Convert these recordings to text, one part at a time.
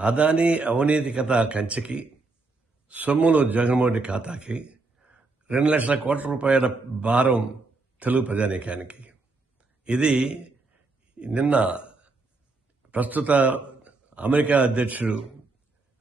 అదాని అవినీతి కథ కంచెకి సొమ్ములు జగన్మోహన్ రెడ్డి ఖాతాకి రెండు లక్షల కోట్ల రూపాయల భారం తెలుగు ప్రజానీకానికి. ఇది నిన్న ప్రస్తుత అమెరికా అధ్యక్షుడు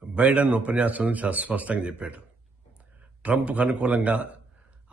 బైడెన్ ఉపన్యాసం నుంచి అస్పష్టంగా స్పష్టంగా చెప్పాడు. ట్రంప్కు అనుకూలంగా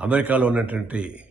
అమెరికాలో ఉన్నటువంటి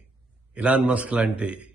ఇలాన్ మస్క్ లాంటి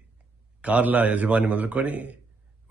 కార్ల యజమాని మొదలుకొని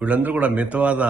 వీళ్ళందరూ కూడా మితవాద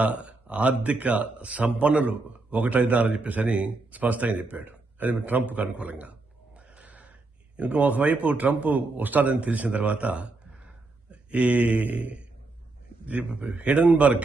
ఆర్థిక సంపన్నులు ఒకటైదారని చెప్పేసి అని స్పష్టంగా చెప్పాడు. అది ట్రంప్కు అనుకూలంగా. ఇంకో ఒకవైపు ట్రంప్ వస్తాడని తెలిసిన తర్వాత ఈ హిడెన్బర్గ్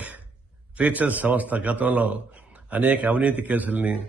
రీసెర్చ్ సంస్థ గతంలో అనేక అవినీతి కేసుల్ని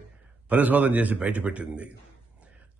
పరిశోధన చేసి బయటపెట్టింది.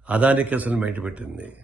అదాని కేసులను బయటపెట్టింది.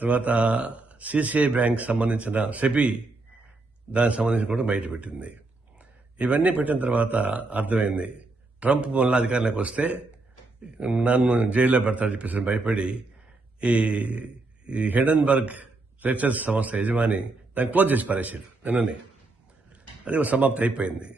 తర్వాత సిసిఐ బ్యాంక్ సంబంధించిన సెబీ దానికి సంబంధించి కూడా బయటపెట్టింది. ఇవన్నీ పెట్టిన తర్వాత అర్థమైంది. ట్రంప్ మళ్ళీ అధికారంలోకి వస్తే నన్ను జైల్లో పెడతాడని చెప్పేసి భయపడి ఈ ఈ హిడెన్బర్గ్ రీసెర్చ్ సంస్థ యజమాని దాన్ని క్లోజ్ చేసి పారేసారు నిన్ననే. అది సమాప్తి అయిపోయింది.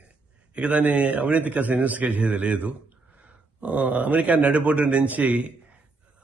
ఇక దాన్ని అవినీతి కేసు ఇన్వెస్టిగేట్ చేసేది లేదు. అమెరికా నడిబొడ్డు నుంచి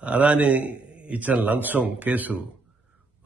అదాని ఇచ్చిన లంచం కేసు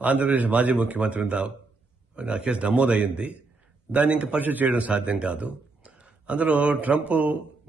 ఆంధ్రప్రదేశ్ మాజీ ముఖ్యమంత్రి మీద ఆ కేసు నమోదయ్యింది. దాన్ని ఇంకా పరిచయం చేయడం సాధ్యం కాదు. అందులో ట్రంప్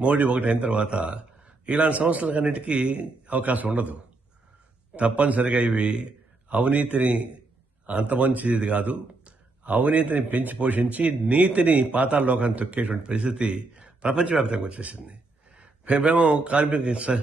మోడీ ఒకటైన తర్వాత ఇలాంటి సంస్థలకన్నిటికీ అవకాశం ఉండదు. తప్పనిసరిగా ఇవి అవినీతిని అంత మంచిది కాదు. అవినీతిని పెంచి పోషించి నీతిని పాతాళలోకాన్ని తొక్కేటువంటి పరిస్థితి ప్రపంచవ్యాప్తంగా వచ్చేసింది. మేమేమో కార్మిక స-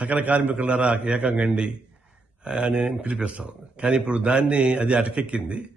సకల కార్మికులారా ఏకంగండి అని పిలిపిస్తాం. కానీ ఇప్పుడు దాన్ని అది అటకెక్కింది.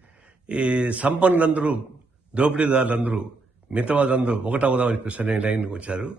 ఈ సంపన్నులందరూ దోపిడీదారులందరూ మిగతావాళ్ళందరూ ఒకటవుదామని చెప్పేసి అనే లైన్కి వచ్చారు.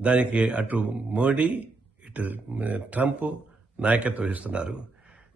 దానికి అటు మోడీ ఇటు ట్రంప్ నాయకత్వం వహిస్తున్నారు.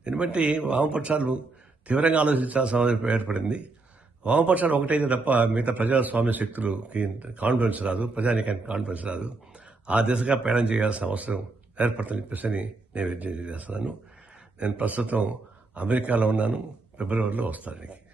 దీన్ని బట్టి వామపక్షాలు తీవ్రంగా ఆలోచించాల్సిన అవసరం ఏర్పడింది. వామపక్షాలు ఒకటైతే తప్ప మిగతా ప్రజాస్వామ్య శక్తులకి కాన్ఫిడెన్స్ రాదు ప్రజానికానికి కాన్ఫిడెన్స్ రాదు. ఆ దిశగా ప్రయాణం చేయాల్సిన అవసరం ఏర్పడుతుందని చెప్పేసి నేను విజ్ఞప్తి చేస్తున్నాను. నేను ప్రస్తుతం అమెరికాలో ఉన్నాను ఫిబ్రవరిలో వస్తాను.